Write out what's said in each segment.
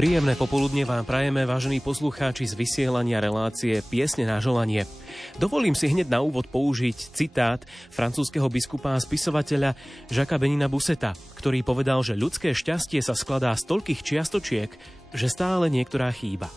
Príjemné popoludne vám prajeme, vážení poslucháči z vysielania relácie Piesne na želanie. Dovolím si hneď na úvod použiť citát francúzského biskupa a spisovateľa Žaka Benina Buseta, ktorý povedal, že ľudské šťastie sa skladá z toľkých čiastočiek, že stále niektorá chýba.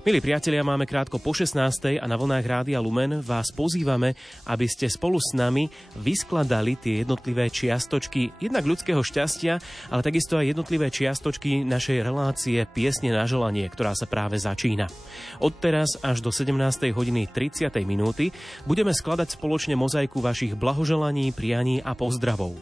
Milí priatelia, máme krátko po 16. a na vlnách Rádia Lumen vás pozývame, aby ste spolu s nami vyskladali tie jednotlivé čiastočky jednak ľudského šťastia, ale takisto aj jednotlivé čiastočky našej relácie Piesne na želanie, ktorá sa práve začína. Od teraz až do 17. hodiny 30. minúty budeme skladať spoločne mozaiku vašich blahoželaní, prianí a pozdravov.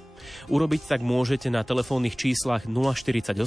Urobiť tak môžete na telefónnych číslach 048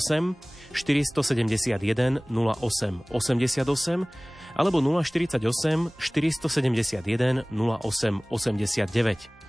471 08 88 alebo 048 471 08 89.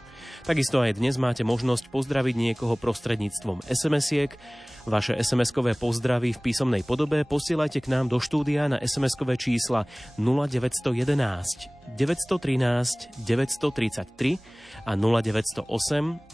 Takisto aj dnes máte možnosť pozdraviť niekoho prostredníctvom SMS-iek. Vaše SMS-kové pozdravy v písomnej podobe posielajte k nám do štúdia na SMS-kové čísla 0911 913 933 a 0908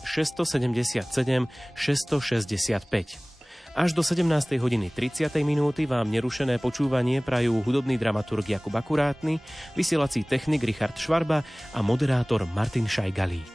677 665. Až do 17. hodiny 30. minúty vám nerušené počúvanie prajú hudobný dramaturg Jakub Akurátny, vysielací technik Richard Švarba a moderátor Martin Šajgalík.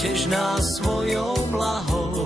Potež nás svojou blahou.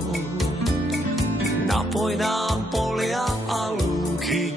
Napoj nám polia a lúky,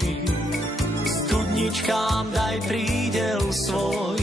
studničkám daj prídel svoj.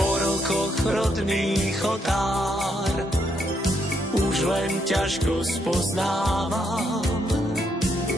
Po rokoch rodných otár, už len ťažko spoznávam.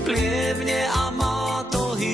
Plievne a mátohy spolí,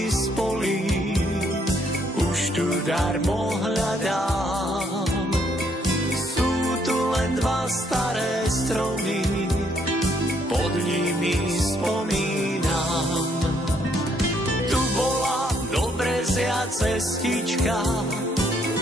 cestička,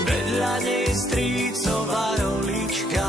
vedľa nej strícová rolička,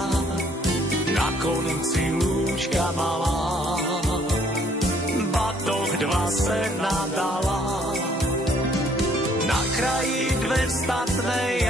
na konci lúčka malá, batoh dva se nadala kraji dve statné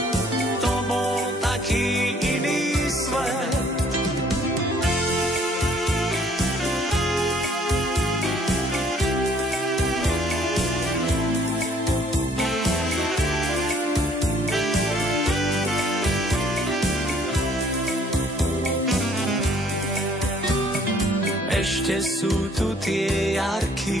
tie jarky,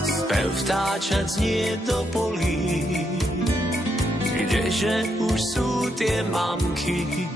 spev vtáčať znie do polí, kdeže už sú tie mamky,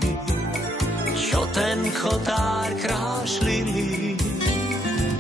čo ten chotár krášlili,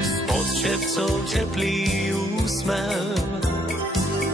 spod čepcov teplý úsmev,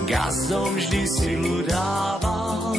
gazdom vždy silu dával,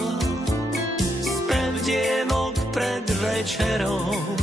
spev dievok pred večerom,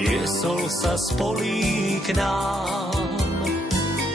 niesol sa spolí k nám.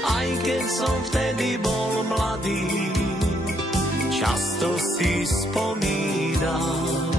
Aj keď som vtedy bol mladý, často si spomínam.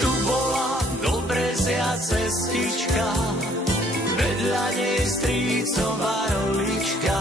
Tu bola dobrezia cestička, vedľa nej strícová rolička,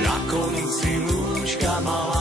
na konci lúčka malá.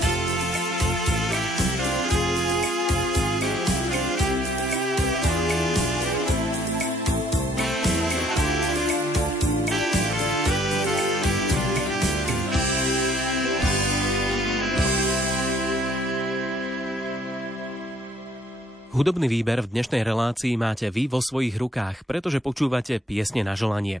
Hudobný výber v dnešnej relácii máte vy vo svojich rukách, pretože počúvate piesne na želanie.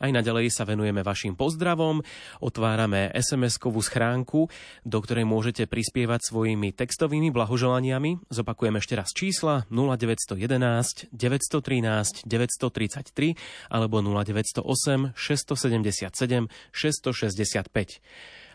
Aj naďalej sa venujeme vašim pozdravom, otvárame SMS-kovú schránku, do ktorej môžete prispievať svojimi textovými blahoželaniami. Zopakujem ešte raz čísla 0911 913 933 alebo 0908 677 665.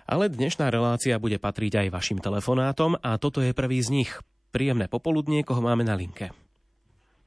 Ale dnešná relácia bude patriť aj vašim telefonátom a toto je prvý z nich. Príjemné popoludnie, koho máme na linke.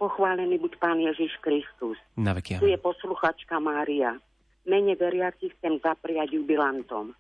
Pochválený buď Pán Ježiš Kristus. Na veky. Tu je posluchačka Mária. Mene veriaci chcem zapriať jubilantom.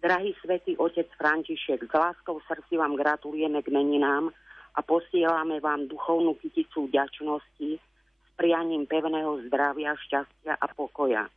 Drahý svätý otec František, s láskou srdci vám gratulujeme k meninám a posielame vám duchovnú kyticu vďačnosti s prianím pevného zdravia, šťastia a pokoja.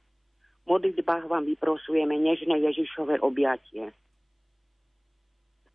V modlitbách vám vyprosujeme nežné Ježišové objatie.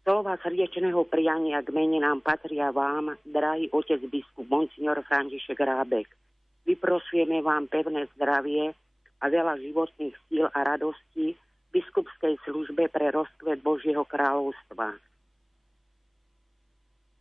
Slova srdečného priania k meninám patria vám, drahý otec biskup Monsignor František Rábek. Vyprosujeme vám pevné zdravie a veľa životných síl a radostí v biskupskej službe pre rozkvet Božieho kráľovstva.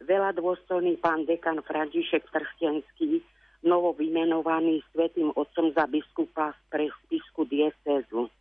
Veľa dôstojný pán dekan František Trstenský, novo vymenovaný svetým otcom za biskupa pre spisku diecézu.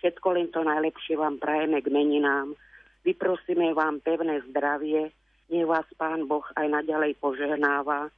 Všetko len to najlepšie vám prajeme k meninám, Vyprosíme vám pevné zdravie, nech vás Pán Boh aj naďalej požehnáva.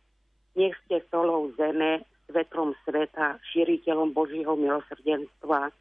Nech ste solou zeme, svetlom sveta, šíriteľom Božího milosrdenstva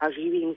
a živým,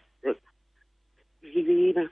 živým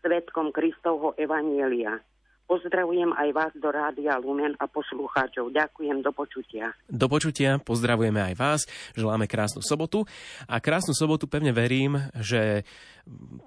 svetkom Kristovho Evanielia. Pozdravujem aj vás do Rádia Lumen a poslucháčov. Ďakujem, do počutia. Do počutia, pozdravujeme aj vás, želáme krásnu sobotu a krásnu sobotu pevne verím, že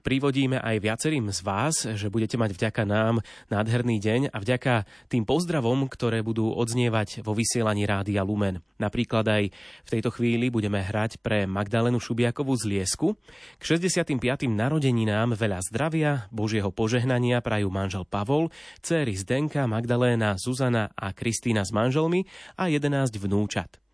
privodíme aj viacerým z vás, že budete mať vďaka nám nádherný deň a vďaka tým pozdravom, ktoré budú odznievať vo vysielaní Rádia Lumen. Napríklad aj v tejto chvíli budeme hrať pre Magdalenu Šubiakovú z Liesku. K 65. narodeninám veľa zdravia, Božieho požehnania prajú manžel Pavol, céry Zdenka, Magdaléna, Zuzana a Kristýna s manželmi a 11 vnúčat.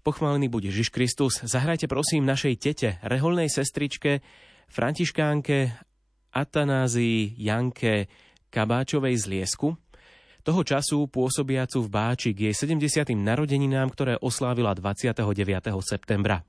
Pochválený bude Ježiš Kristus. Zahrajte prosím našej tete, reholnej sestričke, františkánke Atanázii Janke Kabáčovej z Liesku, toho času pôsobiacu v Báči k jej 70. narodeninám, ktoré oslávila 29. septembra.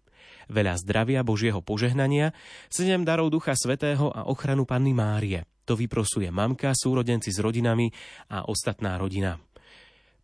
Veľa zdravia, Božieho požehnania, sedem darov Ducha Svetého a ochranu Panny Márie. To vyprosuje mamka, súrodenci s rodinami a ostatná rodina.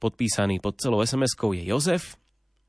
Podpísaný pod celou SMS-kou je Jozef,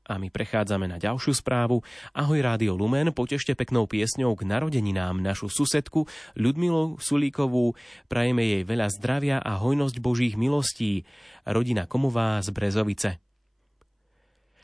a my prechádzame na ďalšiu správu. Ahoj Rádio Lumen, potešte peknou piesňou k narodeninám našu susedku Ľudmilu Sulíkovú. Prajeme jej veľa zdravia a hojnosť Božích milostí. Rodina Komová z Brezovice.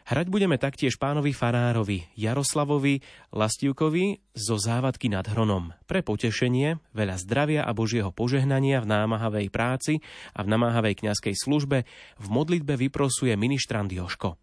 Hrať budeme taktiež pánovi Farárovi, Jaroslavovi, Lastivkovi zo závadky nad Hronom. Pre potešenie, veľa zdravia a Božieho požehnania v námahavej práci a v namáhavej kňazskej službe v modlitbe vyprosuje ministrant Joško.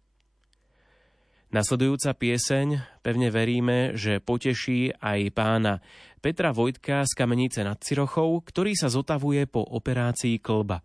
Nasledujúca pieseň, pevne veríme, že poteší aj pána Petra Vojtka z Kamenice nad Cirochou, ktorý sa zotavuje po operácii klba.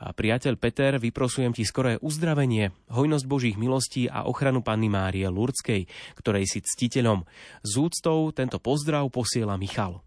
A priateľ Peter, vyprosujem ti skoré uzdravenie, hojnosť Božích milostí a ochranu Panny Márie Lurdskej, ktorej si ctiteľom. Z úctou tento pozdrav posiela Michal.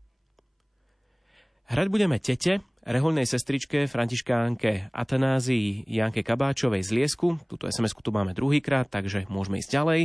Hrať budeme tete, rehoľnej sestričke Františkánke Atanázii Janke Kabáčovej z Liesku. Tuto sms tu máme druhýkrát, takže môžeme ísť ďalej.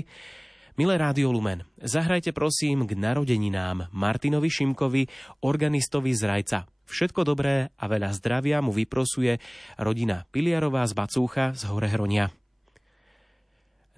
Milé Rádio Lumen, zahrajte prosím k narodeninám Martinovi Šimkovi, organistovi z Rajca. Všetko dobré a veľa zdravia mu vyprosuje rodina Piliarová z Bacúcha z Horehronia.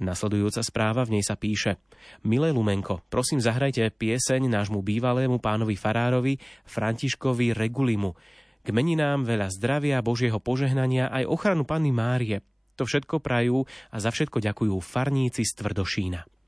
Nasledujúca správa v nej sa píše Milé Lumenko, prosím zahrajte pieseň nášmu bývalému pánovi Farárovi Františkovi Regulimu. K meninám veľa zdravia, Božieho požehnania aj ochranu Panny Márie. To všetko prajú a za všetko ďakujú farníci z Tvrdošína.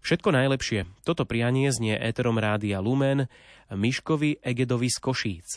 Všetko najlepšie. Toto prianie znie éterom rádia Lumen Miškovi Egedovi z Košíc.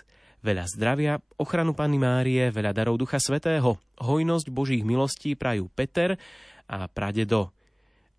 Veľa zdravia, ochranu Panny Márie, veľa darov Ducha Svetého, hojnosť Božích milostí prajú Peter a pradedo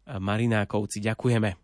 Marinákovci. Ďakujeme.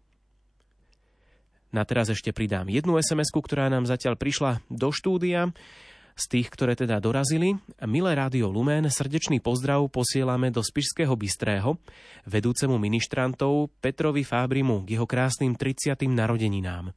Na teraz ešte pridám jednu sms ktorá nám zatiaľ prišla do štúdia. Z tých, ktoré teda dorazili, milé Rádio Lumen, srdečný pozdrav posielame do Spišského Bystrého, vedúcemu ministrantov Petrovi Fábrimu k jeho krásnym 30. narodeninám.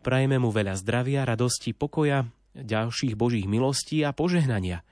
Prajeme mu veľa zdravia, radosti, pokoja ďalších božích milostí a požehnania.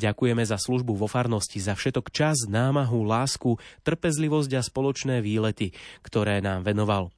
Ďakujeme za službu vo farnosti, za všetok čas, námahu, lásku, trpezlivosť a spoločné výlety, ktoré nám venoval.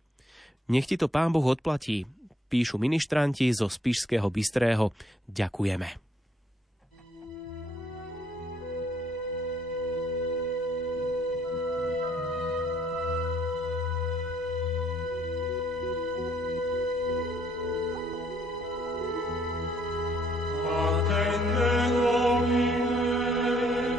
Nech ti to pán Boh odplatí, píšu ministranti zo Spišského Bystrého. Ďakujeme.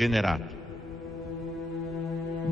Generato.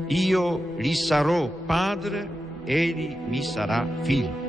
Io gli sarò padre, egli mi sarà figlio.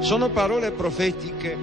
Sono parole profetiche,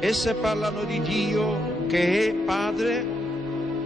esse parlano di Dio che è padre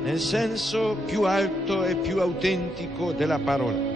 nel senso più alto e più autentico della parola.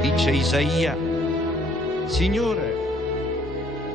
Dice Isaia, Signore,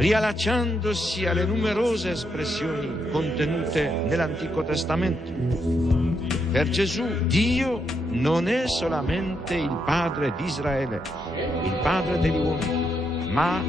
riallacciandosi alle numerose espressioni contenute nell'Antico Testamento. Per Gesù Dio non è solamente il Padre di Israele, il Padre degli uomini, ma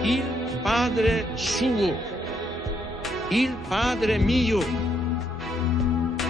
il Padre suo, il Padre mio.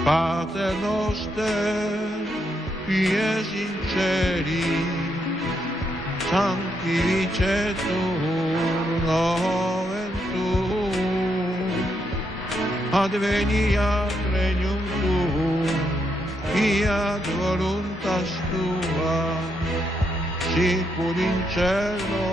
Pater noster, pies in cieli, tuum, adveniat regnum tuum, fiat voluntas tua, sicur in cielo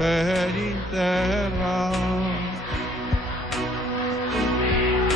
ed in terra.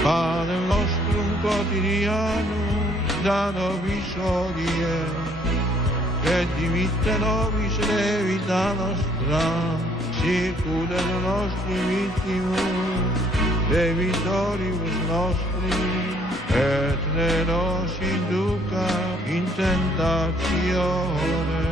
Pane nostrum quotidianum, da nobis hodie, et dimitte nobis levita nostra, sicur et nostri vittimus, debitoribus nostri, et ne nos induca in tentatione,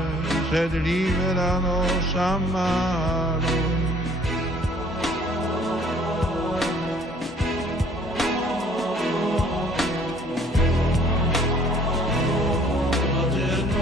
sed libera nos a malo.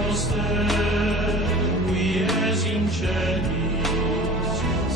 Noster, qui es in celis,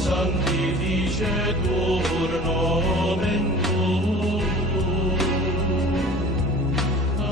sanctificetur nomen tuum.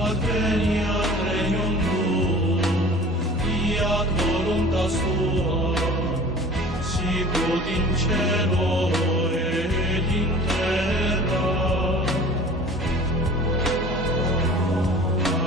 Adveniat regnum tuum, fiat voluntas tua, sicut in cielo et in terra.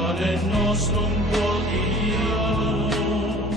Ad nostrum quotidianum,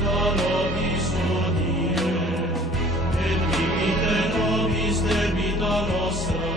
da nobis scelta nostra,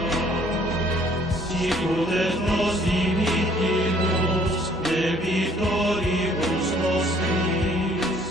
sicudet nos dimittimus debitoribus nostris,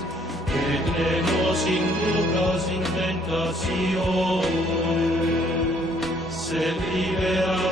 et ne nos inducas in tentationem, sed libera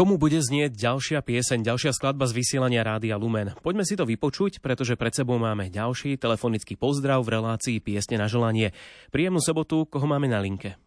Komu bude znieť ďalšia pieseň, ďalšia skladba z vysielania Rádia Lumen? Poďme si to vypočuť, pretože pred sebou máme ďalší telefonický pozdrav v relácii Piesne na želanie. Príjemnú sobotu, koho máme na linke?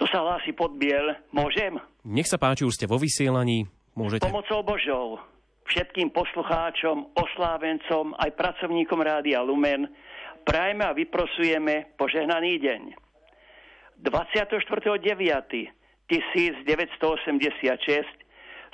Tu sa hlási podbiel. Môžem? Nech sa páči, už ste vo vysielaní. Môžete. Pomocou Božou všetkým poslucháčom, oslávencom, aj pracovníkom Rádia Lumen prajeme a vyprosujeme požehnaný deň. 24.9.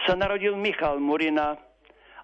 1986 sa narodil Michal Murina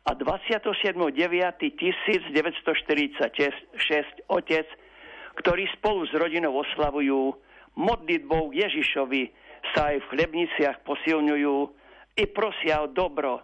a 27.9.1946 otec, ktorí spolu s rodinou oslavujú modlitbou Ježišovi sa aj v chlebniciach posilňujú i prosia o dobro.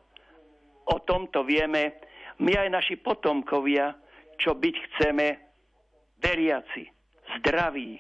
O tomto vieme my aj naši potomkovia, čo byť chceme, veriaci, zdraví,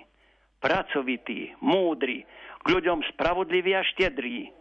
pracovití, múdri, k ľuďom spravodlivý a štedrý.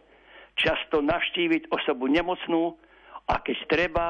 Často navštíviť osobu nemocnú a keď treba,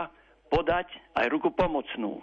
podať aj ruku pomocnú.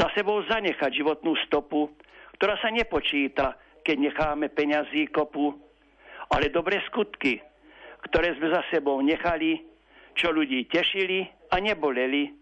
Za sebou zanechať životnú stopu, ktorá sa nepočíta, keď necháme peňazí kopu, ale dobré skutky, ktoré sme za sebou nechali, čo ľudí tešili a neboleli,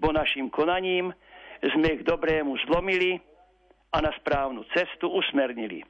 bo našim konaním sme ich dobrému zlomili a na správnu cestu usmernili.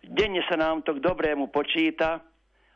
Denne sa nám to k dobrému počíta,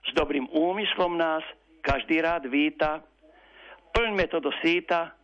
s dobrým úmyslom nás každý rád víta. Plňme to do síta,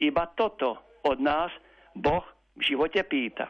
iba toto od nás Boh v živote pýta.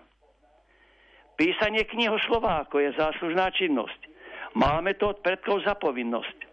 Písanie kniho Slováko je záslužná činnosť. Máme to od predkov za povinnosť.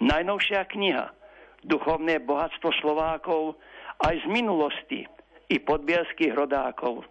Najnovšia kniha, duchovné bohatstvo Slovákov, aj z minulosti i podbielských rodákov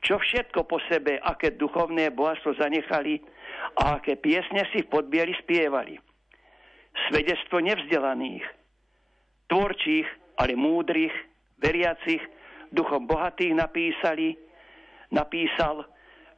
čo všetko po sebe, aké duchovné bohatstvo zanechali a aké piesne si v podbieli spievali. Svedectvo nevzdelaných, tvorčích, ale múdrych, veriacich, duchom bohatých napísali, napísal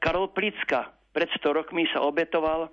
Karol Plicka. Pred 100 rokmi sa obetoval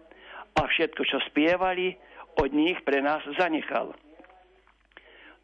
a všetko, čo spievali, od nich pre nás zanechal.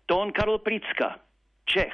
Tón Karol Plicka, Čech,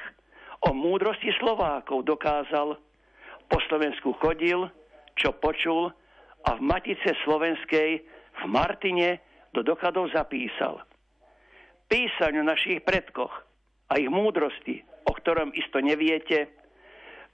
o múdrosti Slovákov dokázal po Slovensku chodil, čo počul a v Matice Slovenskej v Martine do dokladov zapísal. Písaň o našich predkoch a ich múdrosti, o ktorom isto neviete,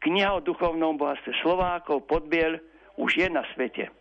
kniha o duchovnom bohatstve Slovákov Podbiel už je na svete.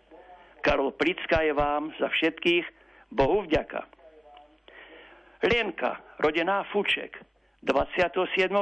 Karol Prická je vám za všetkých Bohu vďaka. Lienka, rodená Fuček, 27.9.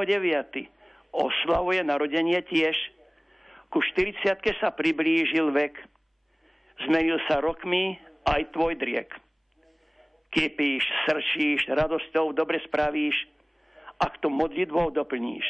oslavuje narodenie tiež ku 40 sa priblížil vek. Zmenil sa rokmi aj tvoj driek. Kypíš, srčíš, radosťou dobre spravíš a k tomu modlitbou doplníš.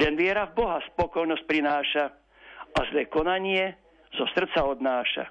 Len viera v Boha spokojnosť prináša a zlé konanie zo srdca odnáša.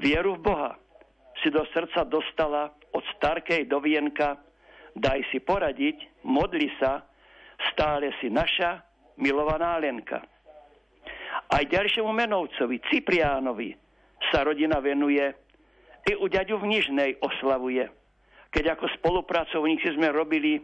Vieru v Boha si do srdca dostala od starkej do vienka, daj si poradiť, modli sa, stále si naša milovaná Lenka. Aj ďalšiemu menovcovi, Cipriánovi, sa rodina venuje. I u ďaďu v Nižnej oslavuje. Keď ako spolupracovníci sme robili,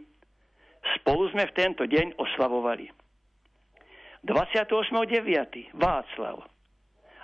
spolu sme v tento deň oslavovali. 28.9. Václav.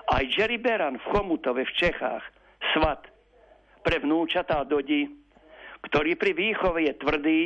Aj Jerry Beran v Chomutove v Čechách, svat pre vnúčatá dodi, ktorý pri výchove je tvrdý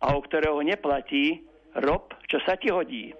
a o ktorého neplatí rob, čo sa ti hodí.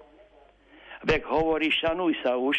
Vek hovorí, šanuj sa už.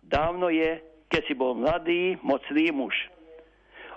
Dávno je, keď si bol mladý, mocný muž.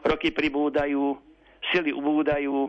Roky pribúdajú, sily ubúdajú.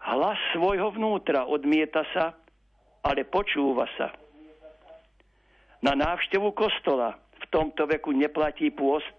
Hlas svojho vnútra odmieta sa, ale počúva sa. Na návštevu kostola v tomto veku neplatí pôst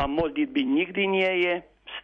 a modlitby nikdy nie je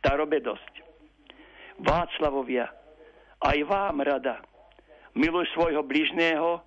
starobedosť. Václavovia, aj vám rada, miluj svojho bližného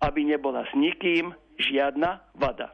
aby nebola s nikým žiadna vada.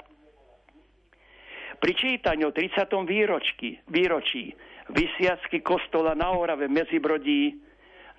Pri čítaní o 30. výročky, výročí vysiacky kostola na Orave Medzibrodí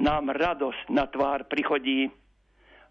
nám radosť na tvár prichodí.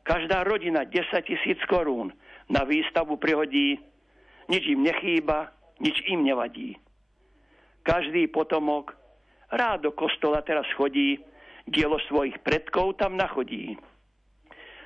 Každá rodina 10 tisíc korún na výstavu prihodí. Nič im nechýba, nič im nevadí. Každý potomok rád do kostola teraz chodí, dielo svojich predkov tam nachodí.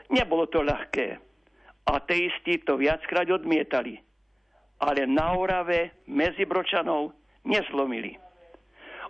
Nebolo to ľahké. Ateisti to viackrát odmietali ale na Orave Mezibročanov neslomili.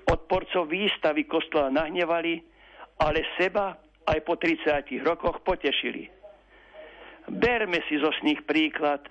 Odporcov výstavy kostola nahnevali, ale seba aj po 30 rokoch potešili. Berme si zo nich príklad,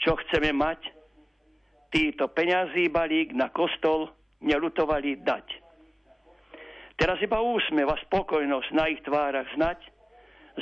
čo chceme mať. Títo peňazí balík na kostol nelutovali dať. Teraz iba úsmev a spokojnosť na ich tvárach znať,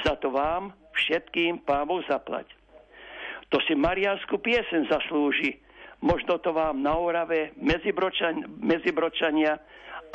za to vám všetkým pámov zaplať. To si mariánsku piesen zaslúži. Možno to vám na Orave medzibročan, medzibročania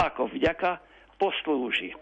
ako vďaka poslúži.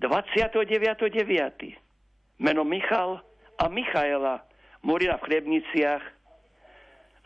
29.9. Meno Michal a Michaela Murina v Chlebniciach,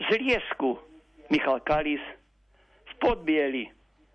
z Liesku Michal Kalis, v Podbieli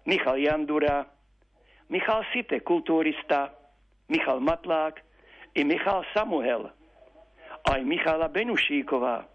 Michal Jandura, Michal Site, kultúrista, Michal Matlák i Michal Samuel – aj Michala Benušíková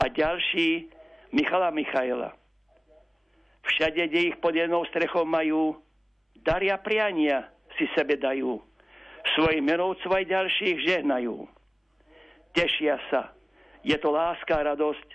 a ďalší Michala Michaela. Všade, kde ich pod jednou strechou majú, daria priania si sebe dajú. Svojim menovcov aj ďalších žehnajú. Tešia sa. Je to láska a radosť.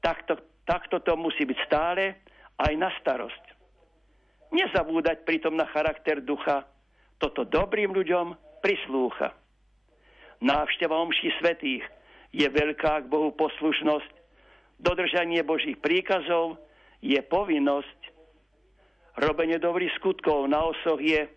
Takto, takto to musí byť stále aj na starosť. Nezabúdať pritom na charakter ducha. Toto dobrým ľuďom prislúcha. Návšteva omší svetých – je veľká k Bohu poslušnosť. Dodržanie Božích príkazov je povinnosť. Robenie dobrých skutkov na osoch je,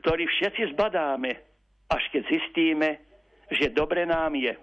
ktorý všetci zbadáme, až keď zistíme, že dobre nám je.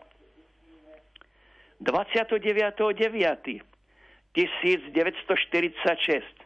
29.9.1946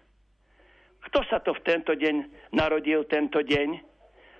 Kto sa to v tento deň narodil tento deň?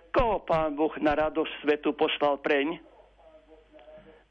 Koho pán Boh na radosť svetu poslal preň?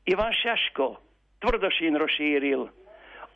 Ivan Šaško tvrdošín rozšíril,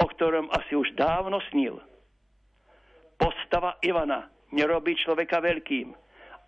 o ktorom asi už dávno snil. Postava Ivana nerobí človeka veľkým,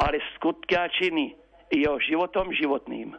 ale skutky a činy jeho životom životným.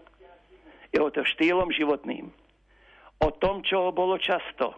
Jeho to štýlom životným. O tom, čo bolo často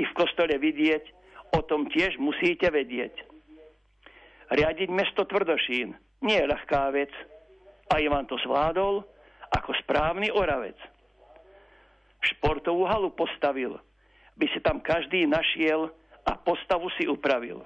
i v kostole vidieť, o tom tiež musíte vedieť. Riadiť mesto Tvrdošín nie je ľahká vec a Ivan to zvládol ako správny oravec športovú halu postavil, by si tam každý našiel a postavu si upravil.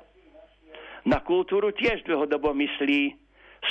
Na kultúru tiež dlhodobo myslí,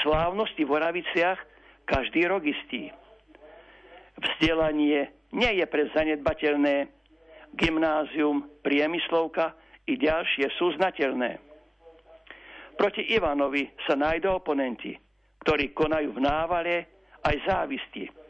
slávnosti v Oraviciach každý rok istý. Vzdelanie nie je pre zanedbateľné, gymnázium, priemyslovka i ďalšie sú znateľné. Proti Ivanovi sa nájdú oponenti, ktorí konajú v návale aj závisti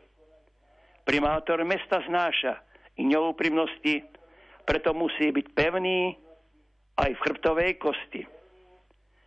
Primátor mesta znáša i neúprimnosti, preto musí byť pevný aj v chrbtovej kosti.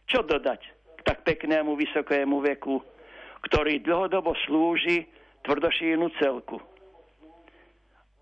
Čo dodať k tak peknému vysokému veku, ktorý dlhodobo slúži tvrdošínu celku?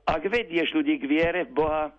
Ak vedieš ľudí k viere v Boha,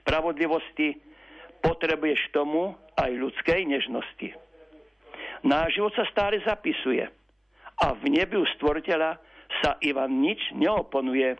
spravodlivosti, potrebuješ tomu aj ľudskej nežnosti. Náš život sa stále zapisuje a v nebi u stvoriteľa sa Ivan nič neoponuje.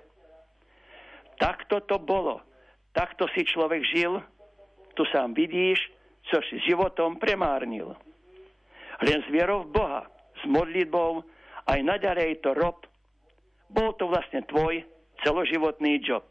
Takto to bolo. Takto si človek žil. Tu sám vidíš, čo si životom premárnil. Len s vierou v Boha, s modlitbou, aj naďalej to rob. Bol to vlastne tvoj celoživotný job.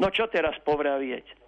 No čo teraz povravieť?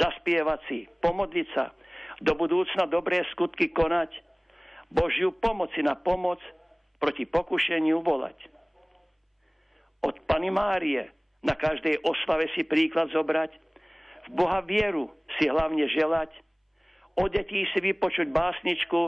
Zaspievať si, pomodliť sa, do budúcna dobré skutky konať, Božiu pomoci na pomoc proti pokušeniu volať od Pany Márie. Na každej oslave si príklad zobrať. V Boha vieru si hlavne želať. O detí si vypočuť básničku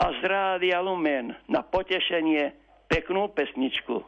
a z rádia Lumen na potešenie peknú pesničku.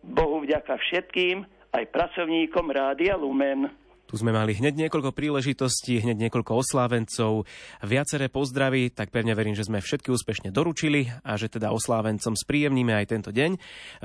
Bohu vďaka všetkým, aj pracovníkom Rádia Lumen. Tu sme mali hneď niekoľko príležitostí, hneď niekoľko oslávencov, viaceré pozdravy, tak pevne verím, že sme všetky úspešne doručili a že teda oslávencom spríjemníme aj tento deň.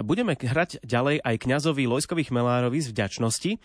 Budeme hrať ďalej aj kňazovi Lojskových Melárovi z vďačnosti.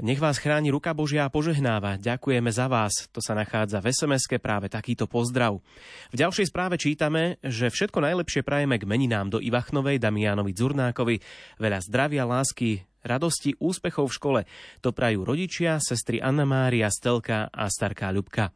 Nech vás chráni ruka Božia a požehnáva. Ďakujeme za vás. To sa nachádza v sms práve takýto pozdrav. V ďalšej správe čítame, že všetko najlepšie prajeme k meninám do Ivachnovej, Damianovi Dzurnákovi. Veľa zdravia, lásky, radosti, úspechov v škole. To prajú rodičia, sestry Anna Mária, Stelka a starká Ľubka.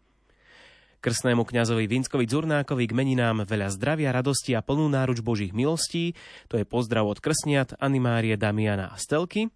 Krstnému kňazovi Vinskovi Dzurnákovi k meninám veľa zdravia, radosti a plnú náruč Božích milostí. To je pozdrav od krstniat Animárie, Damiana a Stelky.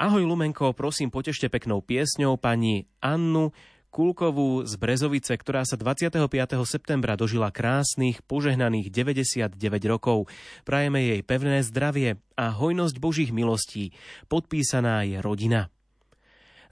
Ahoj Lumenko, prosím potešte peknou piesňou pani Annu Kulkovú z Brezovice, ktorá sa 25. septembra dožila krásnych, požehnaných 99 rokov. Prajeme jej pevné zdravie a hojnosť Božích milostí. Podpísaná je rodina.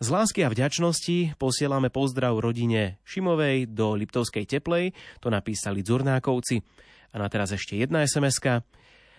Z lásky a vďačnosti posielame pozdrav rodine Šimovej do Liptovskej Teplej, to napísali Dzurnákovci. A na teraz ešte jedna sms.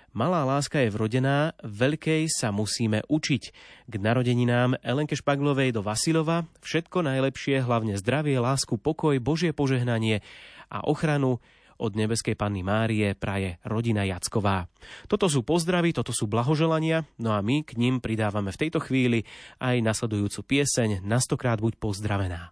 Malá láska je vrodená, veľkej sa musíme učiť. K narodeninám Elenke Špaglovej do Vasilova všetko najlepšie, hlavne zdravie, lásku, pokoj, Božie požehnanie a ochranu od nebeskej panny Márie praje rodina Jacková. Toto sú pozdravy, toto sú blahoželania, no a my k ním pridávame v tejto chvíli aj nasledujúcu pieseň Na stokrát buď pozdravená.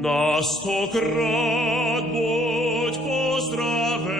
Na stokrát buď pozdravená,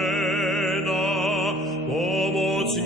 pomocnica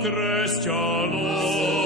kresťanov.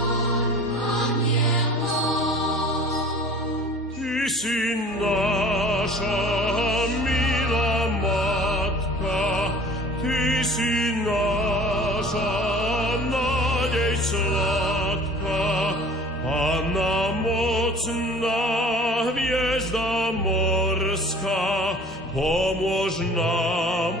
Mocná hviezda morská, pomôž nám,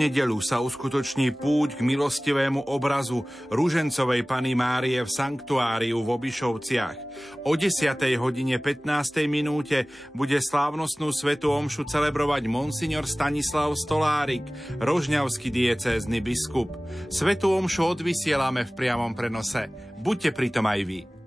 nedelu sa uskutoční púť k milostivému obrazu Rúžencovej Pany Márie v sanktuáriu v Obišovciach. O 10. hodine 15. minúte bude slávnostnú svetu omšu celebrovať monsignor Stanislav Stolárik, rožňavský diecézny biskup. Svetu omšu odvysielame v priamom prenose. Buďte pritom aj vy.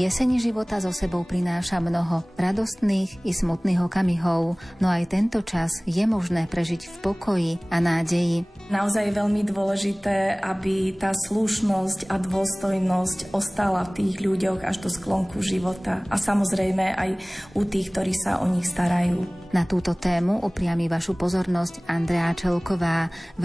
Jeseň života so sebou prináša mnoho radostných i smutných okamihov, no aj tento čas je možné prežiť v pokoji a nádeji. Naozaj je veľmi dôležité, aby tá slušnosť a dôstojnosť ostala v tých ľuďoch až do sklonku života a samozrejme aj u tých, ktorí sa o nich starajú. Na túto tému upriami vašu pozornosť Andrea Čelková v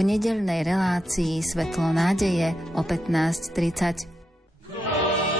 nedelnej relácii Svetlo nádeje o 15.30.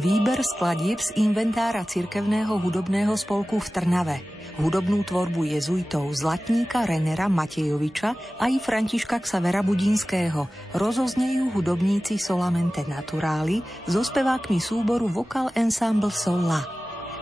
Výber skladieb z inventára cirkevného hudobného spolku v Trnave. Hudobnú tvorbu jezuitov Zlatníka Renera Matejoviča a i Františka Ksavera Budinského rozoznejú hudobníci Solamente Naturáli so spevákmi súboru Vocal Ensemble Sola.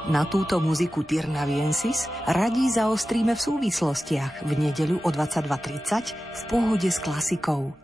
Na túto muziku Tirnaviensis radí zaostríme v súvislostiach v nedeľu o 22.30 v pohode s klasikou.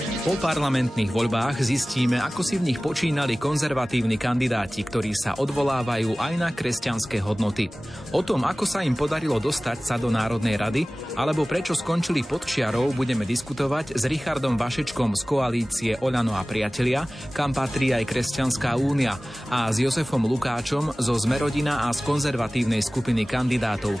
Po parlamentných voľbách zistíme, ako si v nich počínali konzervatívni kandidáti, ktorí sa odvolávajú aj na kresťanské hodnoty. O tom, ako sa im podarilo dostať sa do Národnej rady, alebo prečo skončili pod čiarou, budeme diskutovať s Richardom Vašečkom z koalície Oľano a priatelia, kam patrí aj Kresťanská únia, a s Jozefom Lukáčom zo Zmerodina a z konzervatívnej skupiny kandidátov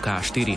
K4.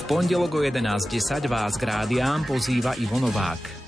V pondelok o 11.10 vás k rádiám pozýva Ivo Novák.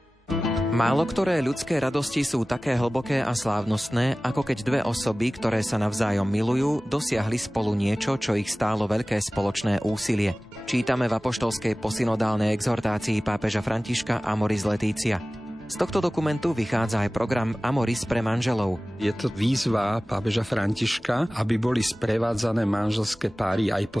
Málo ktoré ľudské radosti sú také hlboké a slávnostné, ako keď dve osoby, ktoré sa navzájom milujú, dosiahli spolu niečo, čo ich stálo veľké spoločné úsilie. Čítame v apoštolskej posynodálnej exhortácii pápeža Františka Amoris Letícia. Z tohto dokumentu vychádza aj program Amoris pre manželov. Je to výzva pápeža Františka, aby boli sprevádzané manželské páry aj po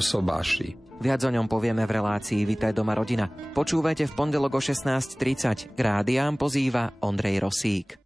sobáši. Viac o ňom povieme v relácii Vitaj doma rodina. Počúvajte v pondelok o 16.30. K rádiám pozýva Ondrej Rosík.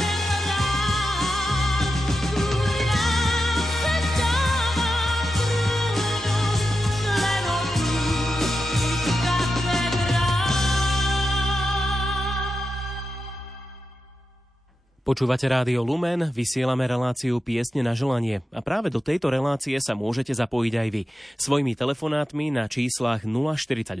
Počúvate rádio Lumen, vysielame reláciu Piesne na želanie a práve do tejto relácie sa môžete zapojiť aj vy. Svojimi telefonátmi na číslach 048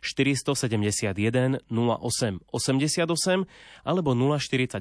471 08 88 alebo 048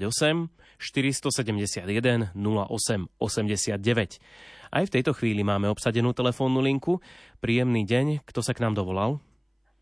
471 08 89. Aj v tejto chvíli máme obsadenú telefónnu linku. Príjemný deň, kto sa k nám dovolal?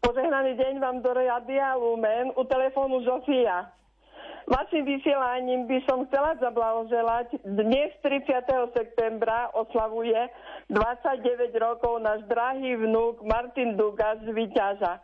Požehnaný deň vám do Radia Lumen u telefónu Zofia. Vašim vysielaním by som chcela zablahoželať. Dnes 30. septembra oslavuje 29 rokov náš drahý vnúk Martin Dugas z Vyťaža.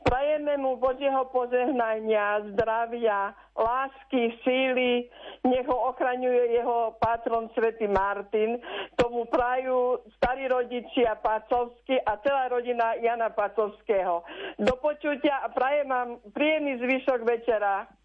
Prajeme mu Božieho požehnania, zdravia, lásky, síly, nech ho ochraňuje jeho patron svätý Martin. Tomu prajú starí rodičia Pacovsky a celá rodina Jana Pacovského. Do počutia a prajem vám príjemný zvyšok večera.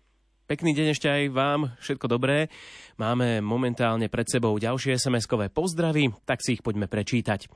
Pekný deň ešte aj vám, všetko dobré. Máme momentálne pred sebou ďalšie SMS-kové pozdravy, tak si ich poďme prečítať.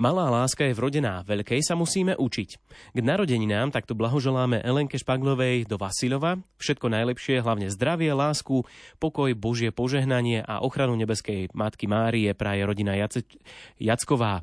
Malá láska je vrodená, veľkej sa musíme učiť. K narodeninám takto blahoželáme Elenke Špaglovej do Vasilova. Všetko najlepšie, hlavne zdravie, lásku, pokoj, Božie požehnanie a ochranu nebeskej Matky Márie praje rodina Jace- Jacková.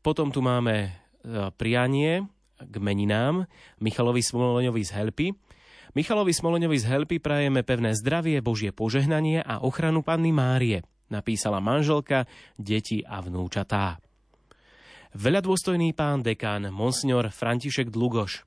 Potom tu máme e, prianie k meninám Michalovi Smoloňovi z Helpy. Michalovi Smoleňovi z Helpy prajeme pevné zdravie, Božie požehnanie a ochranu Panny Márie, napísala manželka, deti a vnúčatá. Veľa dôstojný pán dekán, monsignor František Dlugoš.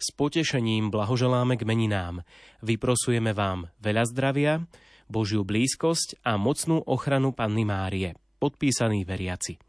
S potešením blahoželáme k meninám. Vyprosujeme vám veľa zdravia, Božiu blízkosť a mocnú ochranu Panny Márie. Podpísaný veriaci.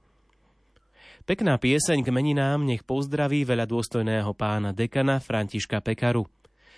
Pekná pieseň k meninám nech pozdraví veľa dôstojného pána dekana Františka Pekaru –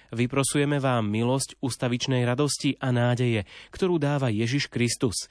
Vyprosujeme vám milosť ustavičnej radosti a nádeje, ktorú dáva Ježiš Kristus,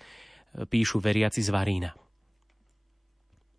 píšu veriaci z Varína.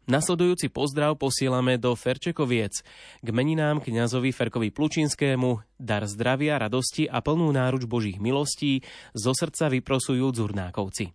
Nasledujúci pozdrav posielame do Ferčekoviec k meninám kňazovi Ferkovi Plučinskému, dar zdravia, radosti a plnú náruč Božích milostí zo srdca vyprosujú Zurnákovci.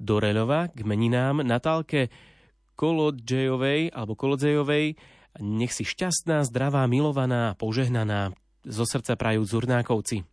Do Reľova k meninám Natálke Kolodžejovej alebo Kolodzejovej nech si šťastná, zdravá, milovaná, požehnaná, zo srdca prajú Zurnákovci.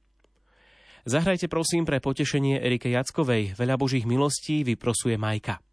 Zahrajte prosím pre potešenie Erike Jackovej. Veľa božích milostí vyprosuje Majka.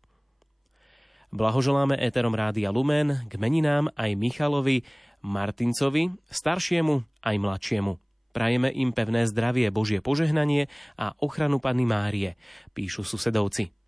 Blahoželáme éterom Rádia Lumen k meninám aj Michalovi Martincovi, staršiemu aj mladšiemu. Prajeme im pevné zdravie, Božie požehnanie a ochranu Panny Márie, píšu susedovci.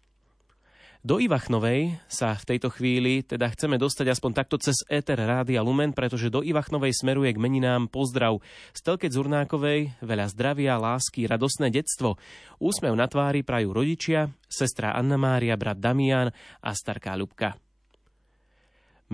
Do Ivachnovej sa v tejto chvíli teda chceme dostať aspoň takto cez Éter Rádia Lumen, pretože do Ivachnovej smeruje k meninám pozdrav Stelke Zurnákovej, veľa zdravia, lásky, radosné detstvo. Úsmev na tvári prajú rodičia, sestra Anna Mária, brat Damian a starká Ľubka.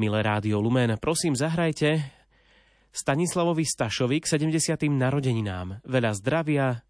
Milé Rádio Lumen, prosím zahrajte Stanislavovi Stašovi k 70. narodeninám. Veľa zdravia,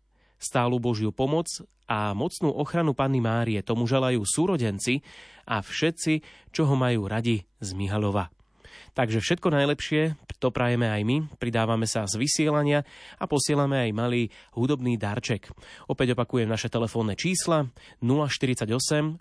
stálu Božiu pomoc a mocnú ochranu Panny Márie tomu želajú súrodenci a všetci, čo ho majú radi z Mihalova. Takže všetko najlepšie, to prajeme aj my, pridávame sa z vysielania a posielame aj malý hudobný darček. Opäť opakujem naše telefónne čísla 048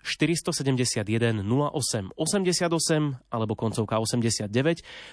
471 08 88 alebo koncovka 89.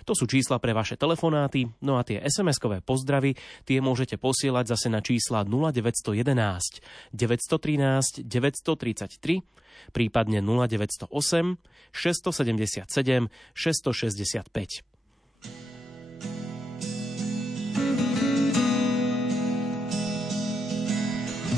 To sú čísla pre vaše telefonáty, no a tie SMS-kové pozdravy tie môžete posielať zase na čísla 0911 913 933 prípadne 0908 677 665.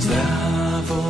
Zdravo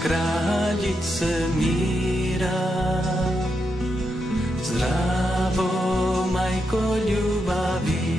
králice míra, zdravo majko ľubavý,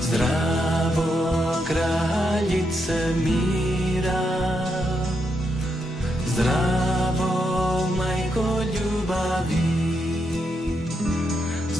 zdravo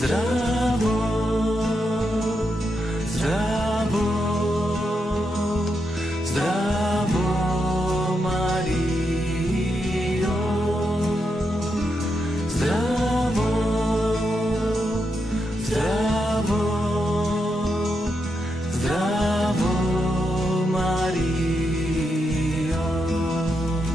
zdravo,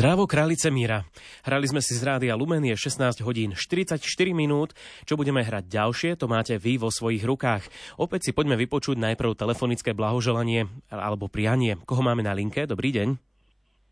Zdravo králice Míra. Hrali sme si z rádia Lumen, je 16 hodín 44 minút. Čo budeme hrať ďalšie, to máte vy vo svojich rukách. Opäť si poďme vypočuť najprv telefonické blahoželanie alebo prianie. Koho máme na linke? Dobrý deň.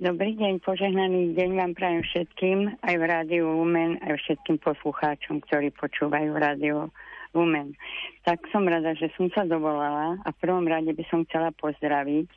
Dobrý deň, požehnaný deň vám prajem všetkým, aj v rádiu Lumen, aj všetkým poslucháčom, ktorí počúvajú rádiu Lumen. Tak som rada, že som sa dovolala a v prvom rade by som chcela pozdraviť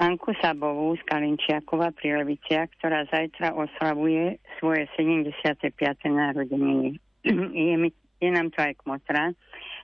Anku Sabovú z Kalinčiakova pri Leviciach, ktorá zajtra oslavuje svoje 75. narodeniny. je, mi, je nám to aj kmotra,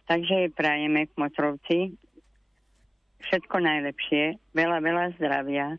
takže jej prajeme kmotrovci všetko najlepšie, veľa, veľa zdravia,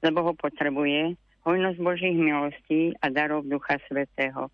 lebo ho potrebuje, hojnosť Božích milostí a darov Ducha Svetého.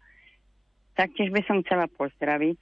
Taktiež by som chcela pozdraviť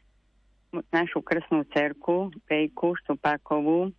našu krsnú cerku, Pejku Štupákovú,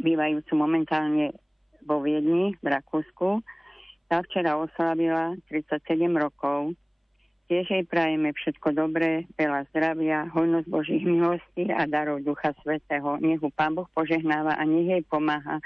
bývajúcu momentálne vo Viedni v Rakúsku. Tá včera oslavila 37 rokov. Tiež jej prajeme všetko dobré, veľa zdravia, hojnosť Božích milostí a darov Ducha Svetého. Nech ho Pán Boh požehnáva a nech jej pomáha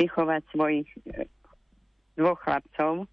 vychovať svojich e, dvoch chlapcov,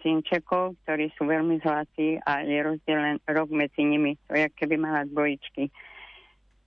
synčekov, ktorí sú veľmi zlatí a je rozdelen rok medzi nimi. To je, keby mala dvojičky.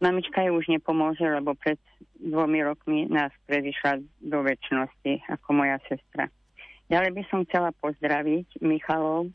Mamička jej už nepomôže, lebo pred dvomi rokmi nás predišla do väčšnosti ako moja sestra. Ďalej by som chcela pozdraviť Michalov,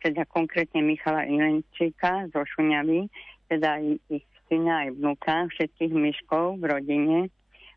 teda konkrétne Michala Ilenčíka zo Šuňavy, teda ich syna aj vnúka, všetkých myškov v rodine.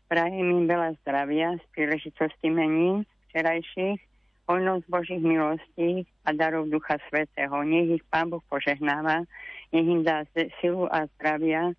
Prajem im veľa zdravia z príležitosti menín včerajších, hojnosť Božích milostí a darov Ducha Svetého. Nech ich Pán Boh požehnáva nech im dá silu a zdravia,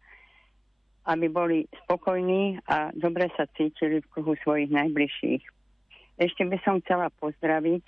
aby boli spokojní a dobre sa cítili v kruhu svojich najbližších. Ešte by som chcela pozdraviť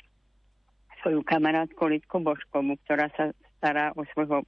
svoju kamarátku Lidku Božkovu, ktorá sa stará o svojho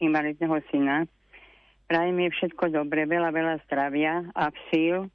invalidného syna. Prajem jej všetko dobre, veľa, veľa zdravia a síl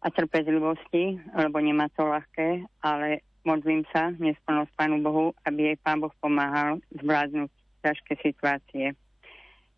a trpezlivosti, lebo nemá to ľahké, ale modlím sa, nesplnosť Pánu Bohu, aby jej Pán Boh pomáhal zvládnuť ťažké situácie.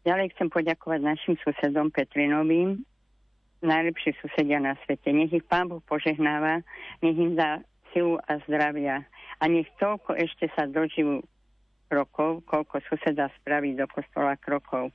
Ďalej chcem poďakovať našim susedom Petrinovým, najlepší susedia na svete. Nech ich Pán Boh požehnáva, nech im dá silu a zdravia. A nech toľko ešte sa dožijú rokov, koľko suseda spraví do kostola krokov.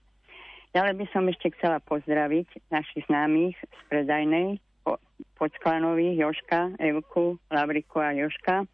Ďalej by som ešte chcela pozdraviť našich známych z predajnej po, Joška, Evku, Lavriku a Joška.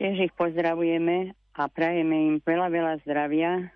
Tiež ich pozdravujeme a prajeme im veľa, veľa zdravia,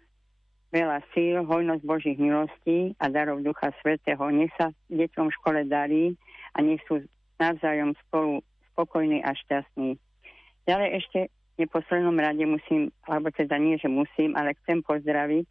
veľa síl, hojnosť Božích milostí a darov Ducha Svetého. Nech sa deťom v škole darí a nech sú navzájom spolu spokojní a šťastní. Ďalej ešte v neposlednom rade musím, alebo teda nie, že musím, ale chcem pozdraviť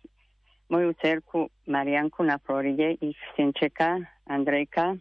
moju cerku Marianku na Floride, ich synčeka Andrejka,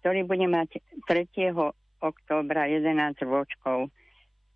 ktorý bude mať 3. októbra 11 ročkov.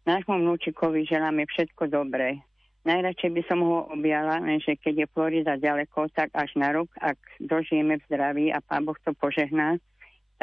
Nášmu vnúčikovi želáme všetko dobré. Najradšej by som ho objala, lenže keď je Florida ďaleko, tak až na rok, ak dožijeme v zdraví a Pán Boh to požehná,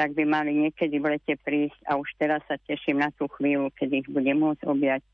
tak by mali niekedy v lete prísť a už teraz sa teším na tú chvíľu, keď ich budem môcť objať.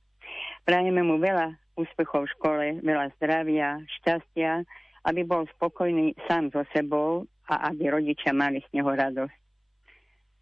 Prajeme mu veľa úspechov v škole, veľa zdravia, šťastia, aby bol spokojný sám so sebou a aby rodičia mali z neho radosť.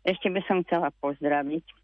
Ešte by som chcela pozdraviť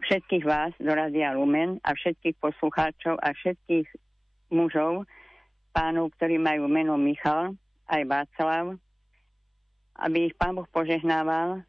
všetkých vás do Radia Lumen a všetkých poslucháčov a všetkých mužov, pánov, ktorí majú meno Michal, aj Václav, aby ich Pán Boh požehnával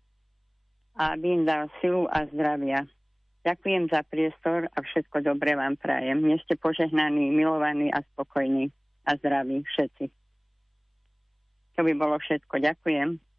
a aby im dal silu a zdravia. Ďakujem za priestor a všetko dobré vám prajem. Nie ste požehnaní, milovaní a spokojní a zdraví všetci. To by bolo všetko. Ďakujem.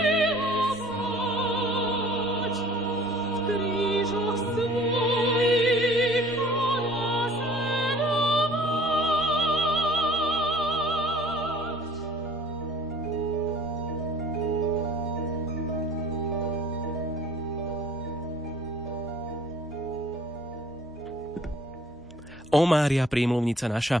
O Mária, prímluvnica naša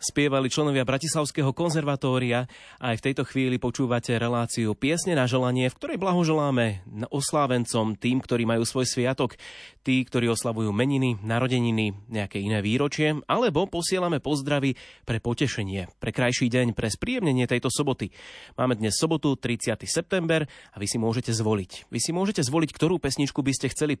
spievali členovia Bratislavského konzervatória aj v tejto chvíli počúvate reláciu Piesne na želanie, v ktorej blahoželáme oslávencom, tým, ktorí majú svoj sviatok, tí, ktorí oslavujú meniny, narodeniny, nejaké iné výročie, alebo posielame pozdravy pre potešenie, pre krajší deň, pre spríjemnenie tejto soboty. Máme dnes sobotu 30. september a vy si môžete zvoliť. Vy si môžete zvoliť, ktorú pesničku by ste chceli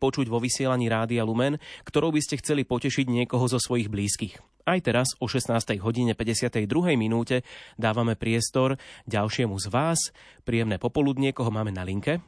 počuť vo vysielaní Rádia Lumen, ktorou by ste chceli potešiť niekoho zo svojich blízkych. Aj teraz o 16. hodine 52. minúte dávame priestor ďalšiemu z vás. Príjemné popoludnie, koho máme na linke?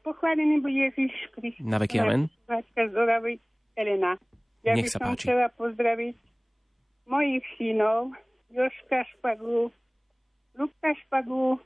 Pochválený bude Ježiš Kristus. Na veky amen. Elena. Ja Nech by som páči. chcela pozdraviť mojich synov, Joška Špagu, Lubka Špagu,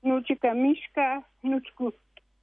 vnúčika Miška, vnúčku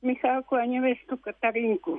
Michalku a nevestu Katarinku.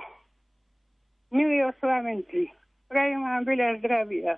Milí oslavenci, prajem vám veľa zdravia,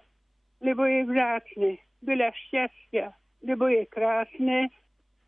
lebo je vzácne, veľa šťastia, lebo je krásne,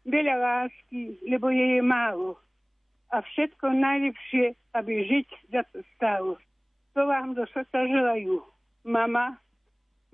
veľa lásky, lebo je je málo. A všetko najlepšie, aby žiť za to stálo. To vám do srdca želajú. Mama,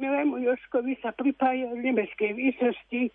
milému Joškovi sa pripája v nebeskej výsosti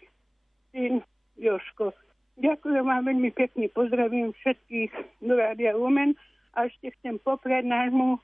syn Joško. Ďakujem vám veľmi pekne, pozdravím všetkých do Rádia Lumen a ešte chcem popriať nášmu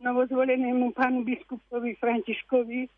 novozvolenému pánu biskupovi Františkovi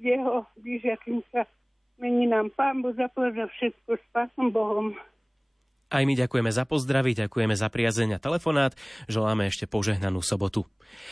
jeho blížiacim sa meninám. Pán Boh zaplať za všetko s pánom Bohom. Aj my ďakujeme za pozdravy, ďakujeme za priazeň a telefonát, želáme ešte požehnanú sobotu.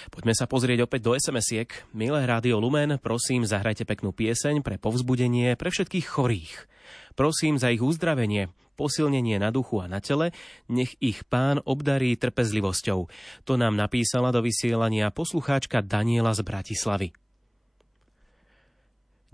Poďme sa pozrieť opäť do SMS-iek. Milé Rádio Lumen, prosím, zahrajte peknú pieseň pre povzbudenie pre všetkých chorých. Prosím za ich uzdravenie, posilnenie na duchu a na tele, nech ich pán obdarí trpezlivosťou. To nám napísala do vysielania poslucháčka Daniela z Bratislavy.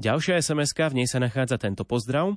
Ďalšia sms v nej sa nachádza tento pozdrav.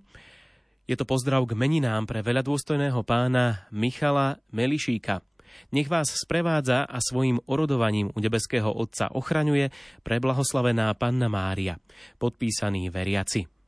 Je to pozdrav k meninám pre veľadôstojného pána Michala Melišíka. Nech vás sprevádza a svojim orodovaním u nebeského Otca ochraňuje preblahoslavená Panna Mária, podpísaný veriaci.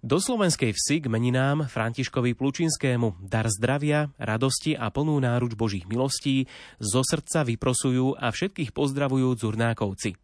Do slovenskej vsi k meninám Františkovi Plučinskému dar zdravia, radosti a plnú náruč Božích milostí zo srdca vyprosujú a všetkých pozdravujú Zurnákovci.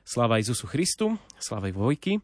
Slava Isusu Christu, slava Vojky.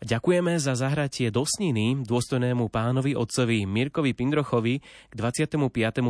Ďakujeme za zahratie do sniny dôstojnému pánovi otcovi Mirkovi Pindrochovi k 25.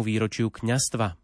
výročiu kňastva.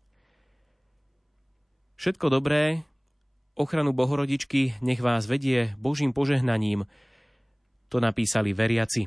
Všetko dobré, ochranu Bohorodičky nech vás vedie Božím požehnaním, to napísali veriaci.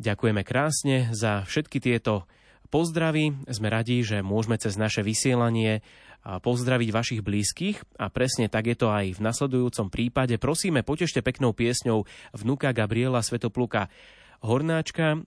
Ďakujeme krásne za všetky tieto pozdravy. Sme radi, že môžeme cez naše vysielanie pozdraviť vašich blízkych a presne tak je to aj v nasledujúcom prípade. Prosíme, potešte peknou piesňou vnuka Gabriela Svetopluka Hornáčka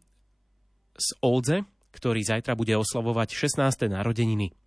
z Oldze, ktorý zajtra bude oslavovať 16. narodeniny.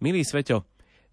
Milý Sveto,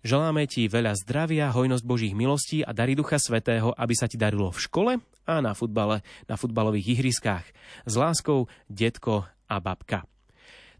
Želáme ti veľa zdravia, hojnosť Božích milostí a dary Ducha Svetého, aby sa ti darilo v škole a na futbale, na futbalových ihriskách. S láskou, detko a babka.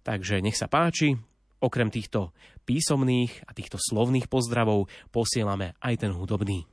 Takže nech sa páči, okrem týchto písomných a týchto slovných pozdravov posielame aj ten hudobný.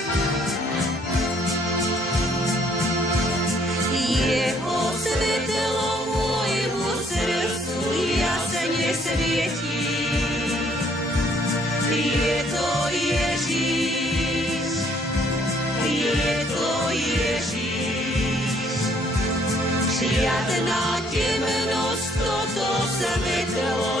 Žiadna temnosť toto svetlo neuhasí.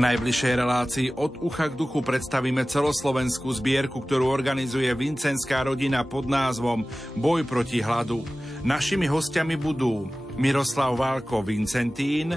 Najbližšej relácii od ucha k duchu predstavíme celoslovenskú zbierku, ktorú organizuje Vincenská rodina pod názvom Boj proti hladu. Našimi hostiami budú Miroslav Válko Vincentín,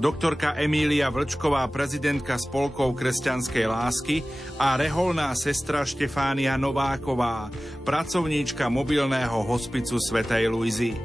doktorka Emília Vlčková, prezidentka spolkov kresťanskej lásky a reholná sestra Štefánia Nováková, pracovníčka mobilného hospicu Svetej Luizy.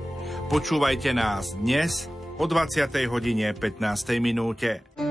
Počúvajte nás dnes o 20. hodine 15. minúte.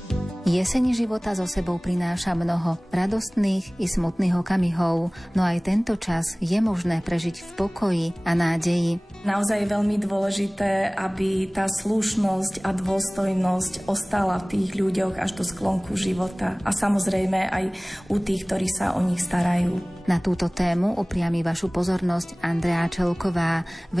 Jeseň života so sebou prináša mnoho radostných i smutných okamihov, no aj tento čas je možné prežiť v pokoji a nádeji. Naozaj je veľmi dôležité, aby tá slušnosť a dôstojnosť ostala v tých ľuďoch až do sklonku života. A samozrejme aj u tých, ktorí sa o nich starajú. Na túto tému upriami vašu pozornosť Andrea Čelková v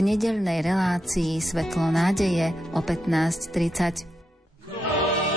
nedelnej relácii Svetlo nádeje o 15.30.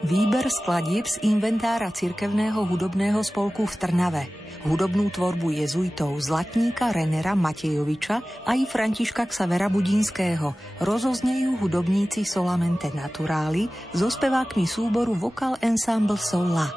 Výber skladieb z inventára cirkevného hudobného spolku v Trnave. Hudobnú tvorbu jezuitov Zlatníka Renera Matejoviča a i Františka Ksavera Budínského rozoznejú hudobníci Solamente Naturali so spevákmi súboru Vocal Ensemble Sola.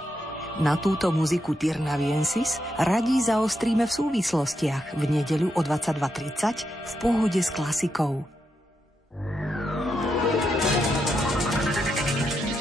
Na túto muziku Tirnaviensis radí zaostríme v súvislostiach v nedeľu o 22.30 v pohode s klasikou.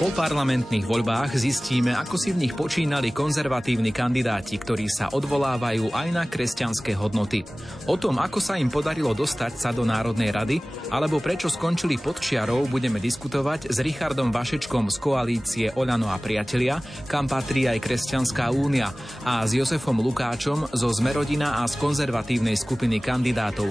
Po parlamentných voľbách zistíme, ako si v nich počínali konzervatívni kandidáti, ktorí sa odvolávajú aj na kresťanské hodnoty. O tom, ako sa im podarilo dostať sa do Národnej rady, alebo prečo skončili pod čiarou, budeme diskutovať s Richardom Vašečkom z koalície Oľano a priatelia, kam patrí aj Kresťanská únia, a s Jozefom Lukáčom zo Zmerodina a z konzervatívnej skupiny kandidátov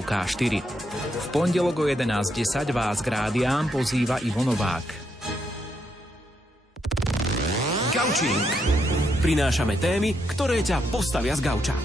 K4. V pondelok o 11.10 vás k rádiám pozýva Ivo Novák. Gaučing. Prinášame témy, ktoré ťa postavia z gauča.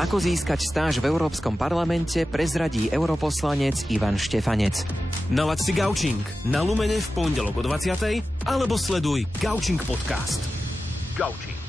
Ako získať stáž v Európskom parlamente prezradí europoslanec Ivan Štefanec. Nalaď si Gaučing na Lumene v pondelok o 20. alebo sleduj Gaučing podcast. Gaučing.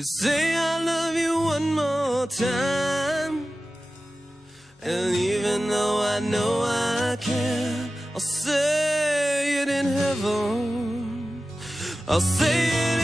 To say I love you one more time. And even though I know I can't, I'll say it in heaven. I'll say it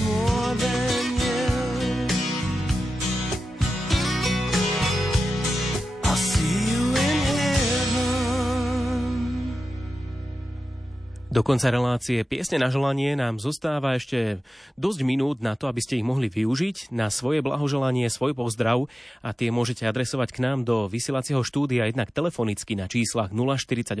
Do konca relácie Piesne na želanie nám zostáva ešte dosť minút na to, aby ste ich mohli využiť na svoje blahoželanie, svoj pozdrav a tie môžete adresovať k nám do vysielacieho štúdia jednak telefonicky na číslach 048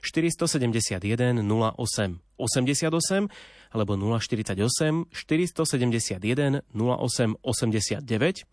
471 08 88 alebo 048 471 08 89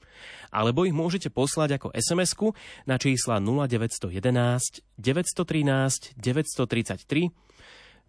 alebo ich môžete poslať ako SMS-ku na čísla 0911 913 933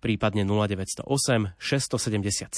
prípadne 0908 677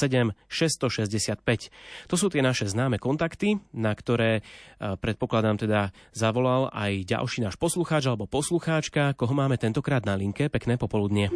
665. To sú tie naše známe kontakty, na ktoré e, predpokladám teda zavolal aj ďalší náš poslucháč alebo poslucháčka, koho máme tentokrát na linke. Pekné popoludnie.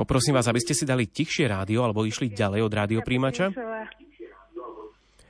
Poprosím vás, aby ste si dali tichšie rádio alebo išli ďalej od rádiopríjimača.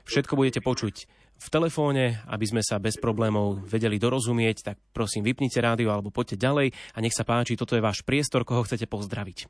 Všetko budete počuť v telefóne, aby sme sa bez problémov vedeli dorozumieť, tak prosím vypnite rádio alebo poďte ďalej a nech sa páči, toto je váš priestor, koho chcete pozdraviť.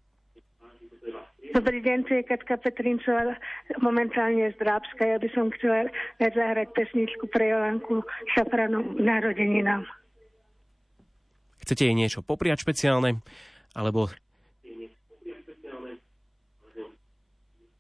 Dobrý deň, tu je Katka Petrincová, momentálne z Drábska. Ja by som chcela zahrať pesničku pre Jolanku Šafranu narodeninám. Chcete jej niečo popriať špeciálne? Alebo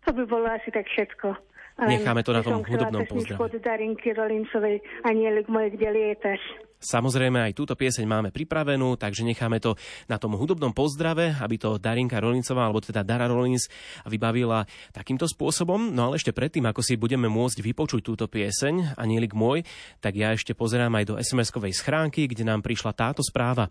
To by bolo asi tak všetko. Necháme to na tom hudobnom pozdrave. od Darinky Rolincovej Anielik môj, kde lietaš. Samozrejme aj túto pieseň máme pripravenú, takže necháme to na tom hudobnom pozdrave, aby to Darinka Rolincová, alebo teda Dara Rolins vybavila takýmto spôsobom. No ale ešte predtým, ako si budeme môcť vypočuť túto pieseň, Anielik môj, tak ja ešte pozerám aj do SMS-kovej schránky, kde nám prišla táto správa.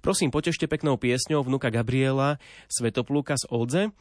Prosím, potešte peknou piesňou vnuka Gabriela Svetopluka z Oldze.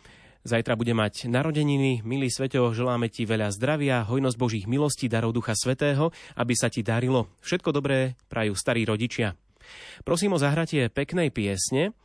Zajtra bude mať narodeniny. Milý Sveto, želáme ti veľa zdravia, hojnosť Božích milostí, darov Ducha Svetého, aby sa ti darilo. Všetko dobré prajú starí rodičia. Prosím o zahratie peknej piesne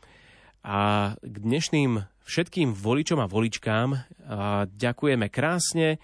a k dnešným všetkým voličom a voličkám a ďakujeme krásne.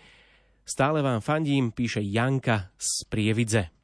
Stále vám fandím, píše Janka z Prievidze.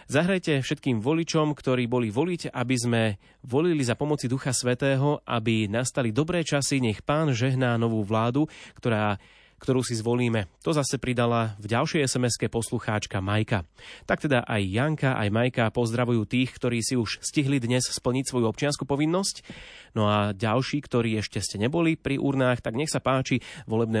Zahrajte všetkým voličom, ktorí boli voliť, aby sme volili za pomoci Ducha Svetého, aby nastali dobré časy, nech Pán žehná novú vládu, ktorá ktorú si zvolíme. To zase pridala v ďalšej sms poslucháčka Majka. Tak teda aj Janka, aj Majka pozdravujú tých, ktorí si už stihli dnes splniť svoju občiansku povinnosť. No a ďalší, ktorí ešte ste neboli pri urnách, tak nech sa páči, volebné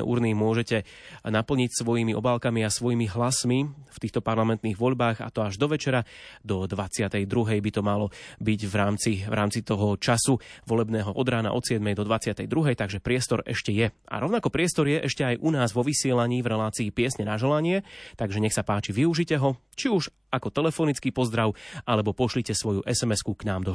urny môžete naplniť svojimi obálkami a svojimi hlasmi v týchto parlamentných voľbách a to až do večera, do 22. by to malo byť v rámci, v rámci toho času volebného od rána od 7. do 22. takže priestor ešte je. A rovnako priestor je ešte aj u nás vo vysielaní v relácii Piesne na želanie, takže nech sa páči, využite ho, či už ako telefonický pozdrav, alebo pošlite svoju SMS-ku k nám do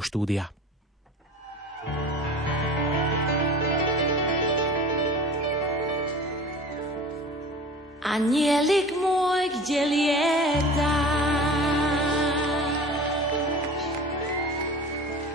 štúdia. Anielik môj, kde lietá,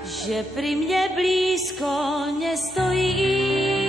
že pri mne blízko nestojíš,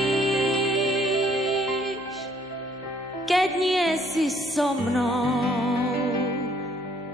keď nie si so mnou,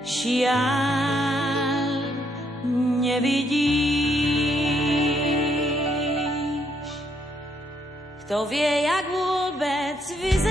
šiaľ nevidíš. Kto vie, jak vôbec vyzerá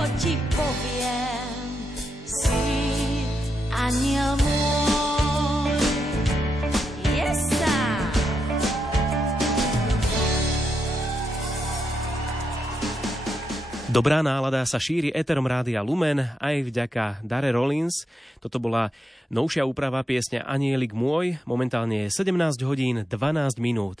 Dobrá nálada sa šíri Eterom Rádia Lumen aj vďaka Dare Rollins. Toto bola novšia úprava piesne Anielik môj. Momentálne je 17 hodín 12 minút.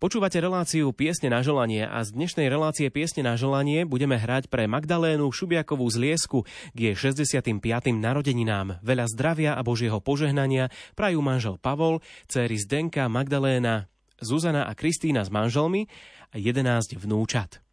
Počúvate reláciu Piesne na želanie a z dnešnej relácie Piesne na želanie budeme hrať pre Magdalénu Šubiakovú z Liesku k jej 65. narodeninám. Veľa zdravia a Božieho požehnania prajú manžel Pavol, céry Zdenka, Magdaléna, Zuzana a Kristína s manželmi a 11 vnúčat.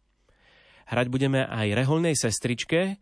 Hrať budeme aj reholnej sestričke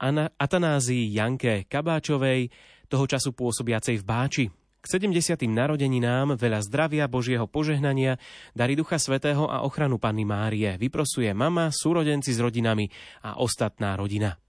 Ana, Atanázii Janke Kabáčovej, toho času pôsobiacej v Báči. K 70. narodeninám veľa zdravia, Božieho požehnania, dary Ducha Svetého a ochranu Panny Márie vyprosuje mama, súrodenci s rodinami a ostatná rodina.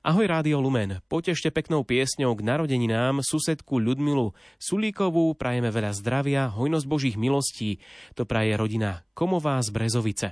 Ahoj Rádio Lumen, potešte peknou piesňou k narodeninám susedku Ľudmilu Sulíkovú, prajeme veľa zdravia, hojnosť Božích milostí, to praje rodina Komová z Brezovice.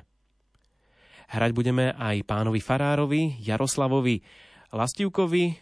Hrať budeme aj pánovi Farárovi, Jaroslavovi Lastivkovi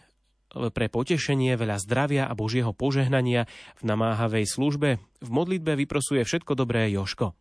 pre potešenie, veľa zdravia a Božieho požehnania v namáhavej službe. V modlitbe vyprosuje všetko dobré Joško.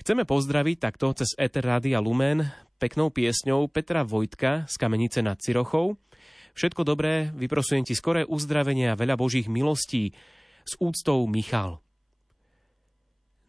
Chceme pozdraviť takto cez Eter Rádia Lumen peknou piesňou Petra Vojtka z Kamenice nad Cirochou. Všetko dobré, vyprosujem ti skoré uzdravenie a veľa Božích milostí. S úctou Michal.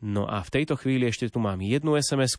No a v tejto chvíli ešte tu mám jednu sms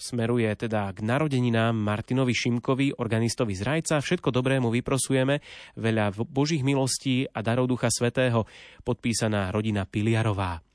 smeruje teda k narodeninám Martinovi Šimkovi, organistovi z Rajca. Všetko dobré mu vyprosujeme, veľa božích milostí a darov Ducha Svetého, podpísaná rodina Piliarová.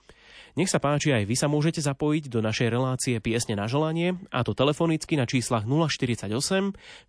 Nech sa páči, aj vy sa môžete zapojiť do našej relácie Piesne na želanie, a to telefonicky na číslach 048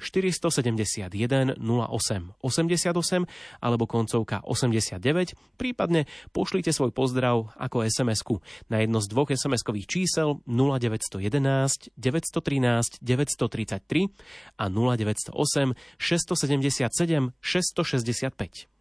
471 08 88 alebo koncovka 89, prípadne pošlite svoj pozdrav ako SMS-ku na jedno z dvoch SMS-kových čísel 0911 913 933 a 0908 677 665.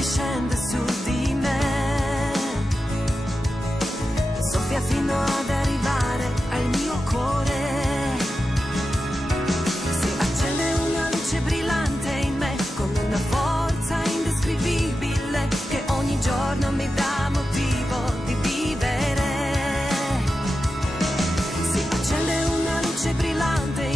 Santo che scende su di me fino ad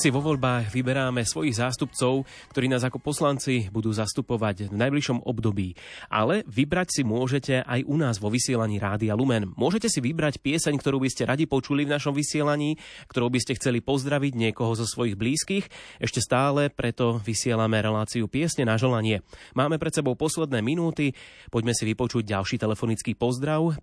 si vo voľbách vyberáme svojich zástupcov, ktorí nás ako poslanci budú zastupovať v najbližšom období. Ale vybrať si môžete aj u nás vo vysielaní Rádia Lumen. Môžete si vybrať pieseň, ktorú by ste radi počuli v našom vysielaní, ktorou by ste chceli pozdraviť niekoho zo svojich blízkych. Ešte stále preto vysielame reláciu Piesne na želanie. Máme pred sebou posledné minúty, poďme si vypočuť ďalší telefonický pozdrav.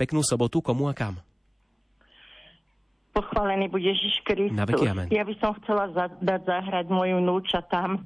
Peknú sobotu, komu a kam? Pochválený bude Ježiš Kristus. Na veky amen. Ja by som chcela za- dať zahrať moju núčatám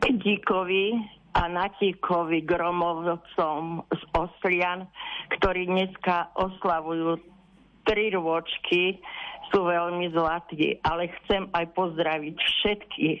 Díkovi a Natíkovi Gromovcom z Oslian, ktorí dneska oslavujú tri rôčky, sú veľmi zlatí, ale chcem aj pozdraviť všetkých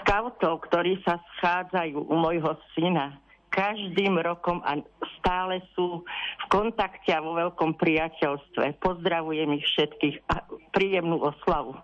skautov, ktorí sa schádzajú u môjho syna každým rokom a stále sú v kontakte a vo veľkom priateľstve. Pozdravujem ich všetkých a príjemnú oslavu.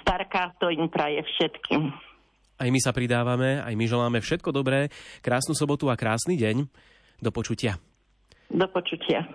Starká to im praje všetkým. Aj my sa pridávame, aj my želáme všetko dobré, krásnu sobotu a krásny deň. Do počutia. Do počutia.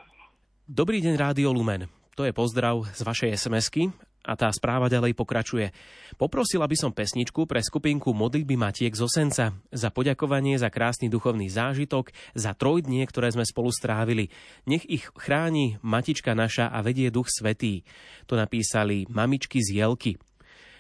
Dobrý deň, Rádio Lumen. To je pozdrav z vašej SMS-ky a tá správa ďalej pokračuje. Poprosila by som pesničku pre skupinku Modlitby Matiek z Osenca za poďakovanie za krásny duchovný zážitok, za trojdnie, ktoré sme spolu strávili. Nech ich chráni Matička naša a vedie Duch Svetý. To napísali mamičky z Jelky.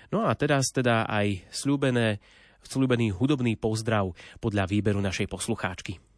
No a teraz teda aj slúbené, slúbený hudobný pozdrav podľa výberu našej poslucháčky.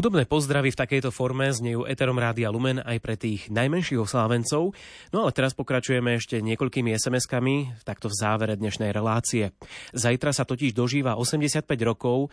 Hudobné pozdravy v takejto forme znejú Eterom Rádia Lumen aj pre tých najmenších oslávencov. No ale teraz pokračujeme ešte niekoľkými SMS-kami, takto v závere dnešnej relácie. Zajtra sa totiž dožíva 85 rokov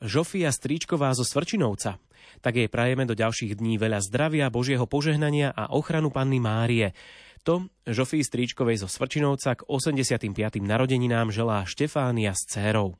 Žofia Stríčková zo Svrčinovca. Tak jej prajeme do ďalších dní veľa zdravia, Božieho požehnania a ochranu Panny Márie. To Žofii Stríčkovej zo Svrčinovca k 85. narodeninám želá Štefánia s dcérou.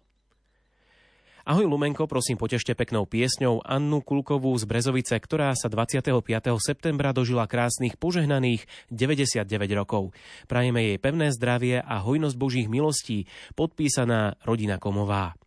Ahoj Lumenko, prosím potešte peknou piesňou Annu Kulkovú z Brezovice, ktorá sa 25. septembra dožila krásnych požehnaných 99 rokov. Prajeme jej pevné zdravie a hojnosť Božích milostí, podpísaná rodina Komová.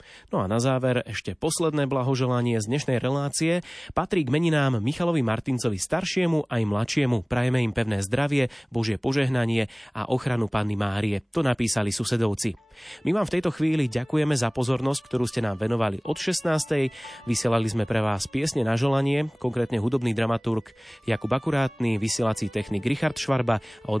No a na záver ešte posledné blahoželanie z dnešnej relácie patrí k meninám Michalovi Martincovi staršiemu aj mladšiemu. Prajeme im pevné zdravie, Božie požehnanie a ochranu Panny Márie. To napísali susedovci. My vám v tejto chvíli ďakujeme za pozornosť, ktorú ste nám venovali od 16. Vysielali sme pre vás piesne na želanie, konkrétne hudobný dramaturg Jakub Akurátny, vysielací technik Richard Švarba a od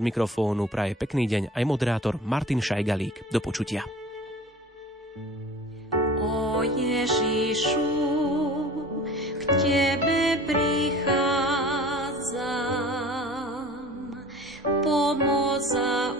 mikrofónu praje pekný deň aj moderátor Martin Šajgalík. Do počutia. Pomoc a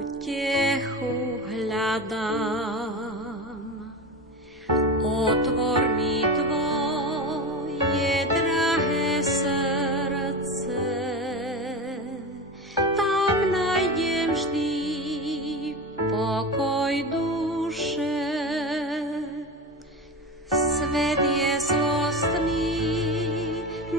útechu hľadám.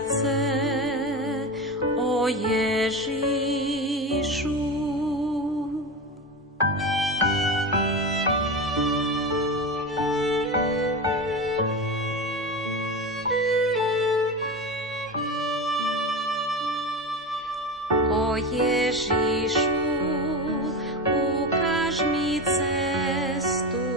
Srdce, o Ježišu.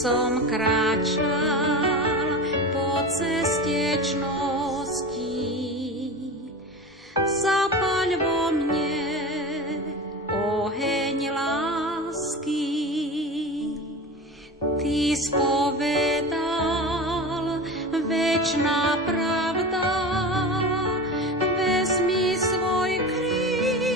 Som kráčal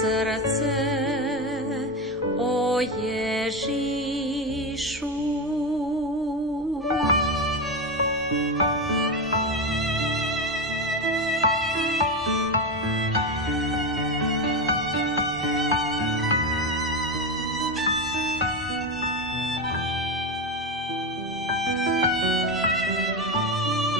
srdce,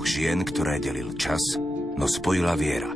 dvoch žien, ktoré delil čas, no spojila viera.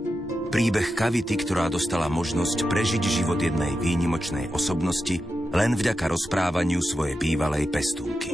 Príbeh Kavity, ktorá dostala možnosť prežiť život jednej výnimočnej osobnosti len vďaka rozprávaniu svojej bývalej pestúnky.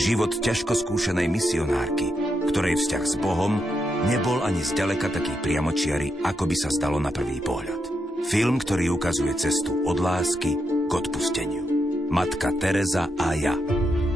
Život ťažko skúšanej misionárky, ktorej vzťah s Bohom nebol ani zďaleka taký priamočiary, ako by sa stalo na prvý pohľad. Film, ktorý ukazuje cestu od lásky k odpusteniu. Matka Teresa a ja.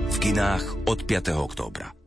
V kinách od 5. októbra.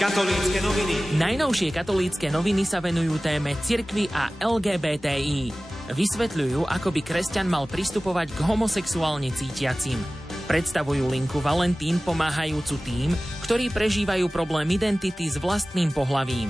Katolícke noviny. Najnovšie katolícke noviny sa venujú téme cirkvy a LGBTI. Vysvetľujú, ako by kresťan mal pristupovať k homosexuálne cítiacim. Predstavujú linku Valentín pomáhajúcu tým, ktorí prežívajú problém identity s vlastným pohlavím.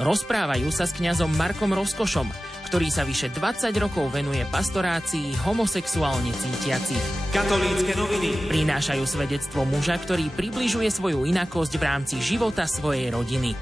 Rozprávajú sa s kňazom Markom Rozkošom, ktorý sa vyše 20 rokov venuje pastorácii homosexuálne cítiacich. Katolícke noviny prinášajú svedectvo muža, ktorý približuje svoju inakosť v rámci života svojej rodiny.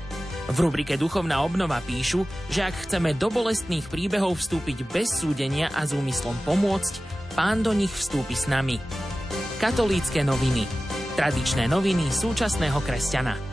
V rubrike Duchovná obnova píšu, že ak chceme do bolestných príbehov vstúpiť bez súdenia a s úmyslom pomôcť, pán do nich vstúpi s nami. Katolícke noviny. Tradičné noviny súčasného kresťana.